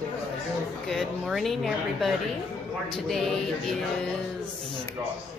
Good morning, everybody. Today is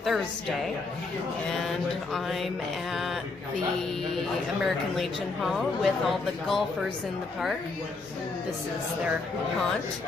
Thursday, and I'm at the American Legion Hall with all the golfers in the park. This is their haunt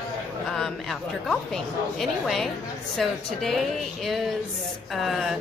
um, after golfing. Anyway, so today is uh,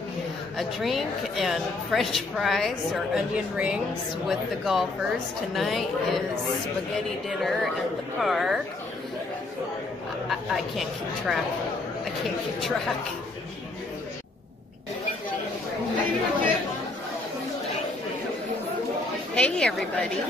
a drink and french fries or onion rings with the golfers. Tonight is spaghetti dinner at the park. I, I can't keep track. I can't keep track. Hey everybody.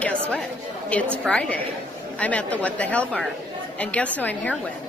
Guess what? It's Friday. I'm at the What the Hell bar. And guess who I'm here with?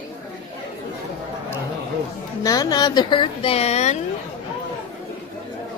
None other than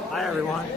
Hi everyone.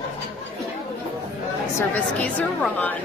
Serviski's or Ron.